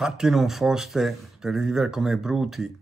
Fatti non foste per vivere come bruti,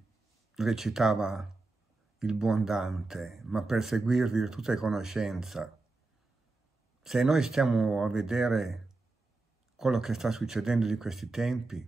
recitava il buon Dante, ma per seguir virtù e conoscenza. Se noi stiamo a vedere quello che sta succedendo di questi tempi,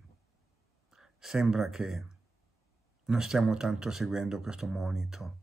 sembra che non stiamo tanto seguendo questo monito.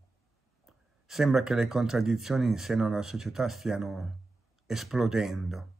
Sembra che le contraddizioni in seno alla società stiano esplodendo.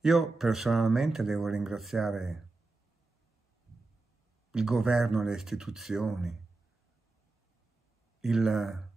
Io personalmente devo ringraziare il governo, le istituzioni, il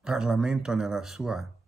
Parlamento nella sua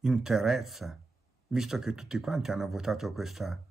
interezza, visto che tutti quanti hanno votato questa,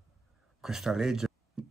questa legge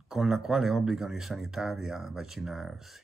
con la quale obbligano i sanitari a vaccinarsi.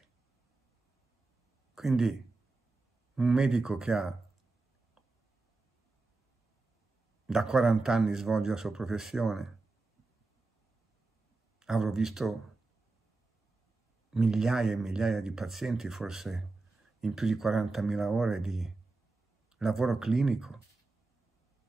Quindi un medico che ha da 40 anni svolge la sua professione, avrò visto migliaia e migliaia di pazienti, forse in più di 40.000 ore di lavoro clinico,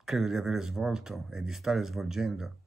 credo di aver svolto e di stare svolgendo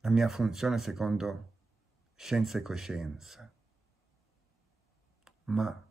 la mia funzione secondo scienza e coscienza. Ma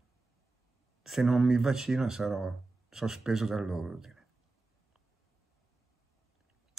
se non mi vaccino sarò sospeso dall'ordine.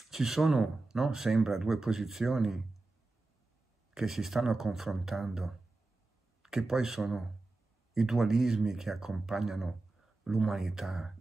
Ci sono, no, sembra, due posizioni che si stanno confrontando, che poi sono i dualismi che accompagnano l'umanità,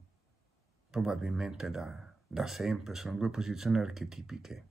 probabilmente da, da sempre, sono due posizioni archetipiche.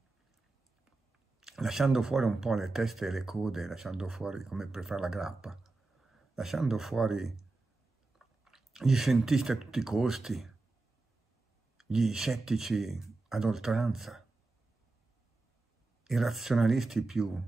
Lasciando fuori un po' le teste e le code, lasciando fuori come per fare la grappa, lasciando fuori gli scientisti a tutti i costi, gli scettici ad oltranza, i razionalisti più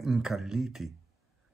incalliti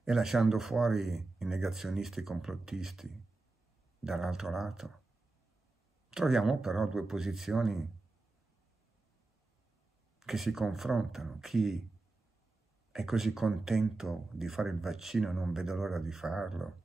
e lasciando fuori i negazionisti complottisti dall'altro lato. Troviamo però due posizioni che si confrontano. Chi è così contento di fare il vaccino e non vede l'ora di farlo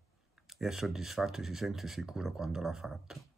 e è soddisfatto e si sente sicuro quando l'ha fatto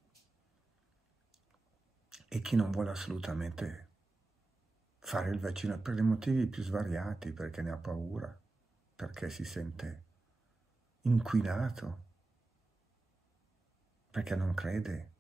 e chi non vuole assolutamente fare il vaccino per i motivi più svariati, perché ne ha paura, perché si sente inquinato, perché non crede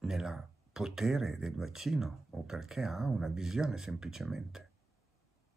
nel potere del vaccino o perché ha una visione semplicemente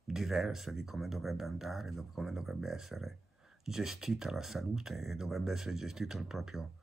diversa di come dovrebbe andare, come dovrebbe essere gestita la salute e dovrebbe essere gestito il proprio,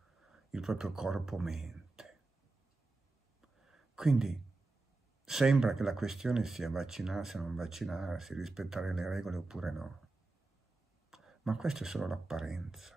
proprio corpo-mente. Quindi sembra che la questione sia vaccinarsi o non vaccinarsi, rispettare le regole oppure no. Ma questa è solo l'apparenza.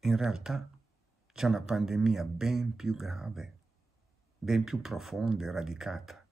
In realtà c'è una pandemia ben più grave, ben più profonda e radicata,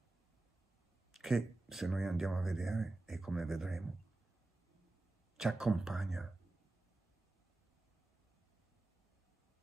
che se noi andiamo a vedere, e come vedremo, ci accompagna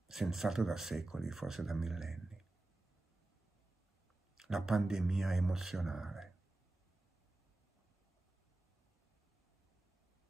senz'altro da secoli, forse da millenni la pandemia emozionale.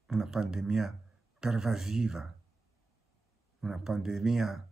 Una pandemia pervasiva, una pandemia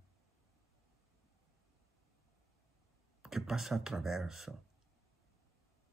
che passa attraverso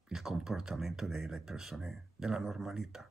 il comportamento delle persone, della normalità.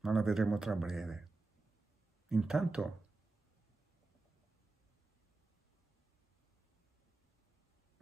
Ma la vedremo tra breve. Intanto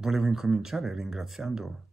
volevo incominciare ringraziando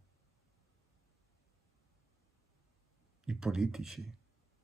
i politici,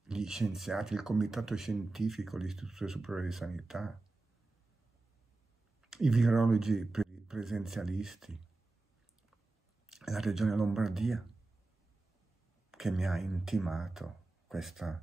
gli scienziati, il comitato scientifico, l'Istituto Superiore di Sanità, i virologi presenzialisti, la Regione Lombardia che mi ha intimato questa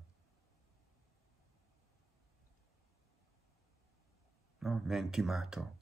no? mi ha intimato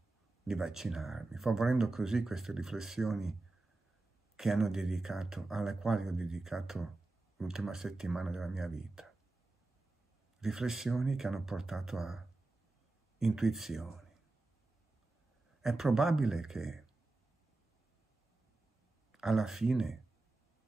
di vaccinarmi, favorendo così queste riflessioni che hanno dedicato, alle quali ho dedicato l'ultima settimana della mia vita. Riflessioni che hanno portato a intuizioni. È probabile che alla fine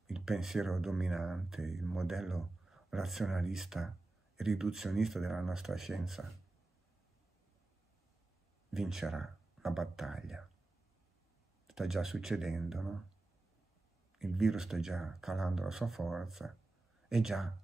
il pensiero dominante, il modello razionalista e riduzionista della nostra scienza vincerà la battaglia. Sta già succedendo, no? Il virus sta già calando la sua forza e già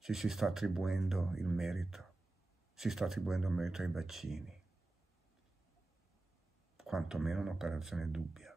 ci si sta attribuendo il merito, si sta attribuendo il merito ai vaccini, quantomeno un'operazione dubbia.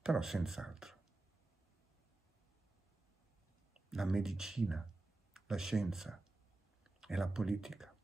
Però senz'altro la medicina, la scienza e la politica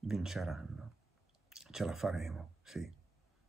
vinceranno. Ce la faremo, sì,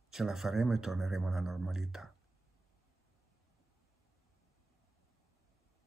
ce la faremo e torneremo alla normalità.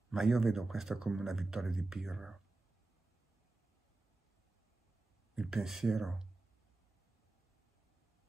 Ma io vedo questo come una vittoria di Pirro. Il pensiero,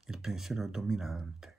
il pensiero dominante.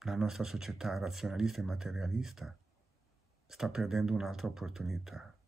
La nostra società razionalista e materialista sta perdendo un'altra opportunità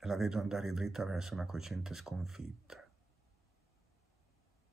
la vedo andare dritta verso una cocente sconfitta.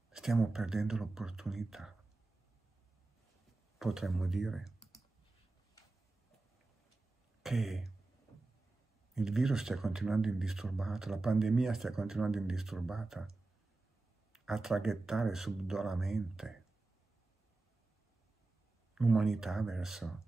Stiamo perdendo l'opportunità. Potremmo dire che il virus stia continuando indisturbato, la pandemia stia continuando indisturbata a traghettare subdolamente l'umanità verso,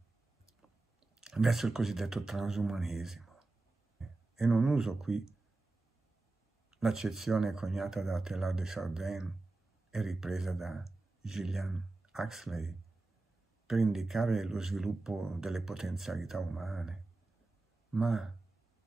verso il cosiddetto transumanesimo. E non uso qui l'accezione coniata da Teilhard de Chardin e ripresa da Gillian Huxley per indicare lo sviluppo delle potenzialità umane, ma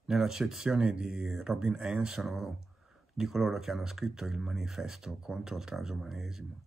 nell'accezione di Robin Hanson o di coloro che hanno scritto il manifesto contro il transumanesimo,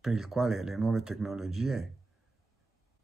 per il quale le nuove tecnologie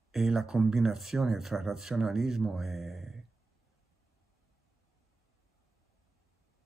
e la combinazione tra razionalismo e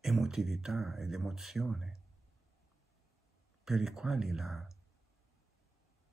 emotività ed emozione, per i quali la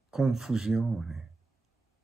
confusione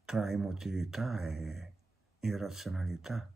tra emotività e irrazionalità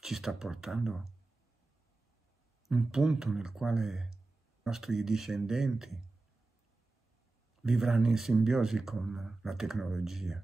ci sta portando un punto nel quale i nostri discendenti vivranno in simbiosi con la tecnologia.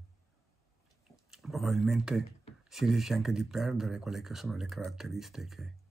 Probabilmente si rischia anche di perdere quelle che sono le caratteristiche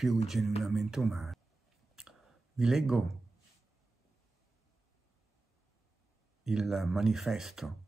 più genuinamente umane. Vi leggo il manifesto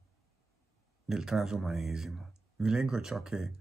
del transumanesimo. Vi leggo ciò che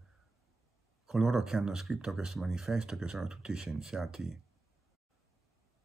coloro che hanno scritto questo manifesto, che sono tutti scienziati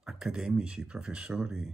accademici, professori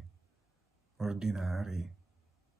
ordinari,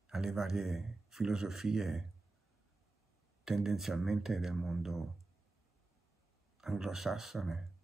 alle varie filosofie tendenzialmente del mondo anglosassone,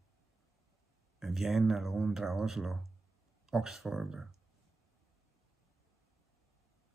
Vienna, Londra, Oslo, Oxford.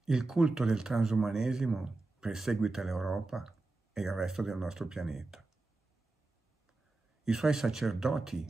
Il culto del transumanesimo perseguita l'Europa e il resto del nostro pianeta. I suoi sacerdoti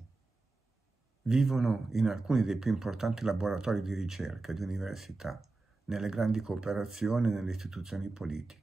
vivono in alcuni dei più importanti laboratori di ricerca e di università, nelle grandi cooperazioni e nelle istituzioni politiche.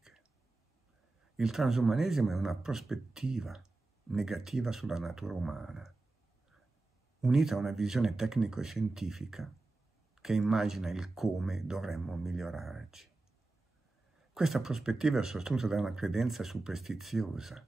Il transumanesimo è una prospettiva negativa sulla natura umana, unita a una visione tecnico-scientifica che immagina il come dovremmo migliorarci. Questa prospettiva è sostenuta da una credenza superstiziosa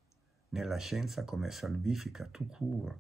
nella scienza come salvifica tout court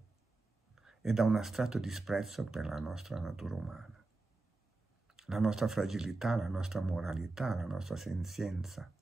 e da un astratto disprezzo per la nostra natura umana. La nostra fragilità, la nostra moralità, la nostra senzienza,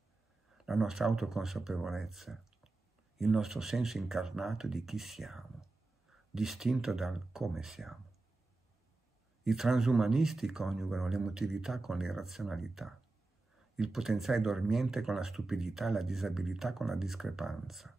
la nostra autoconsapevolezza, il nostro senso incarnato di chi siamo, distinto dal come siamo. I transumanisti coniugano l'emotività con l'irrazionalità il potenziale dormiente con la stupidità e la disabilità con la discrepanza.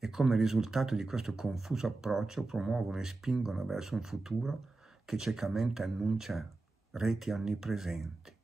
E come risultato di questo confuso approccio promuovono e spingono verso un futuro che ciecamente annuncia reti onnipresenti,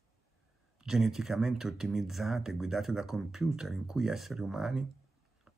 geneticamente ottimizzate e guidate da computer in cui esseri umani,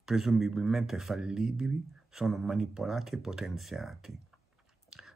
presumibilmente fallibili, sono manipolati e potenziati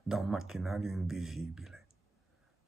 da un macchinario invisibile,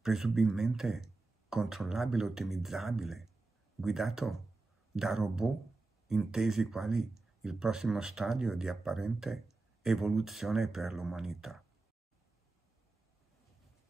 presumibilmente controllabile, ottimizzabile, guidato da robot intesi quali il prossimo stadio di apparente evoluzione per l'umanità.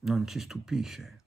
Non ci stupisce,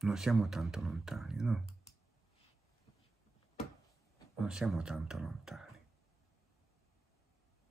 non siamo tanto lontani, no? Non siamo tanto lontani.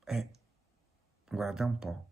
E guarda un po',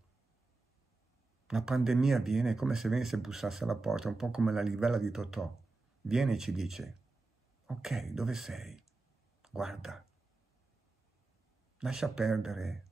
la pandemia viene come se venisse e bussasse alla porta, un po' come la livella di Totò. Viene e ci dice, Ok, dove sei? Guarda. Lascia perdere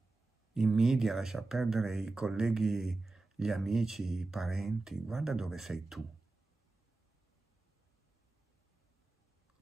i media, lascia perdere i colleghi, gli amici, i parenti. Guarda dove sei tu.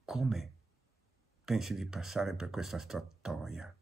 Come pensi di passare per questa strattoia?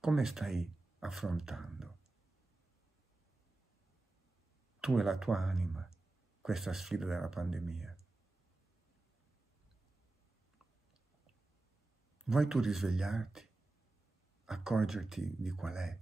Come stai affrontando? Tu e la tua anima questa sfida della pandemia. Vuoi tu risvegliarti, accorgerti di qual è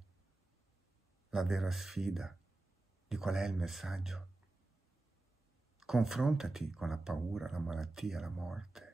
la vera sfida, di qual è il messaggio? Confrontati con la paura, la malattia, la morte.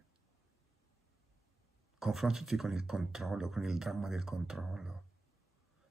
Confrontati con il controllo, con il dramma del controllo.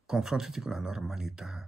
Confrontati con la normalità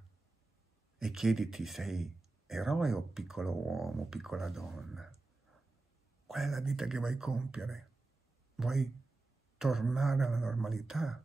e chiediti sei eroe o piccolo uomo, piccola donna. Qual è la vita che vuoi compiere? Vuoi tornare alla normalità?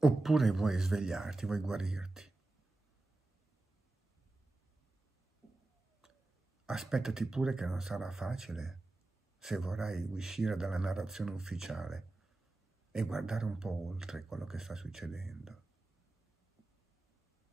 Oppure vuoi svegliarti, vuoi guarirti? Aspettati pure che non sarà facile se vorrai uscire dalla narrazione ufficiale e guardare un po' oltre quello che sta succedendo.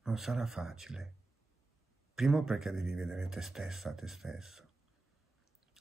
Non sarà facile. Primo perché devi vedere te stessa, te stesso.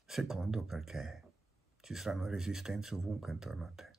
Secondo perché ci saranno resistenze ovunque intorno a te.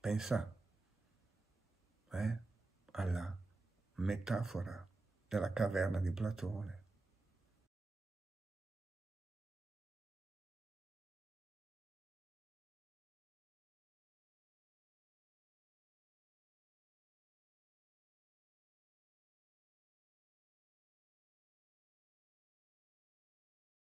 Pensa eh, alla metafora della caverna di Platone